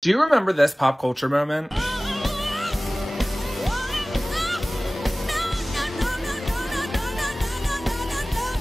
Do you remember this pop culture moment?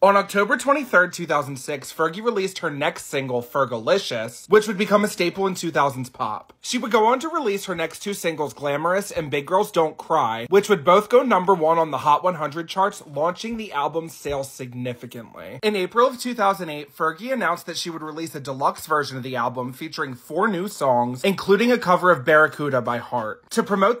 On October 23, 2006, Fergie released her next single, Fergalicious, which would become a staple in 2000s pop. She would go on to release her next two singles, Glamorous and Big Girls Don't Cry, which would both go number one on the Hot 100 charts, launching the album's sales significantly. In April of 2008, Fergie announced that she would release a deluxe version of the album featuring four new songs, including a cover of Barracuda by Heart. To promote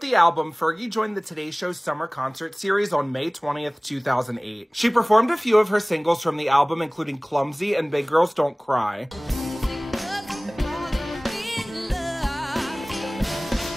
the album, Fergie joined the Today Show summer concert series on May 20th, 2008. She performed a few of her singles from the album, including Clumsy and Big Girls Don't Cry.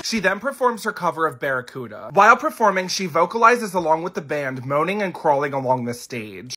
She then performs her cover of Barracuda. While performing, she vocalizes along with the band, moaning and crawling along the stage.